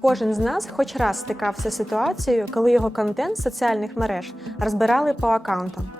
Кожен з нас хоч раз стикався з ситуацією, коли його контент з соціальних мереж розбирали по аккаунтам.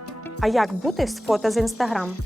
А як бути з фото з Інстаграм?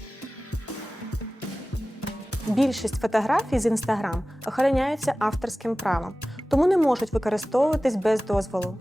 Більшість фотографій з Інстаграм охороняються авторським правом, тому не можуть використовуватись без дозволу.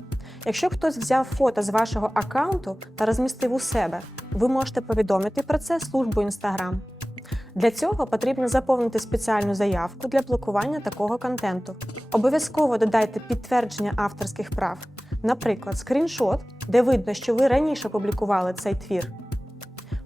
Якщо хтось взяв фото з вашого аккаунту та розмістив у себе, ви можете повідомити про це службу Інстаграм. Для цього потрібно заповнити спеціальну заявку для блокування такого контенту. Обов'язково додайте підтвердження авторських прав, наприклад, скріншот, де видно, що ви раніше публікували цей твір.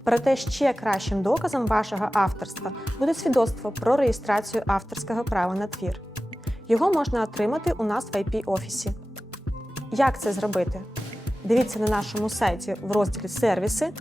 Проте ще кращим доказом вашого авторства буде свідоцтво про реєстрацію авторського права на твір. Його можна отримати у нас в IP-офісі. Як це зробити? Дивіться на нашому сайті в розділі Сервіси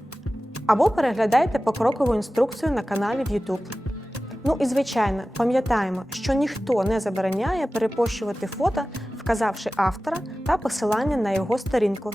або переглядайте покрокову інструкцію на каналі в YouTube. Ну і звичайно, пам'ятаємо, що ніхто не забороняє перепощувати фото, вказавши автора та посилання на його сторінку.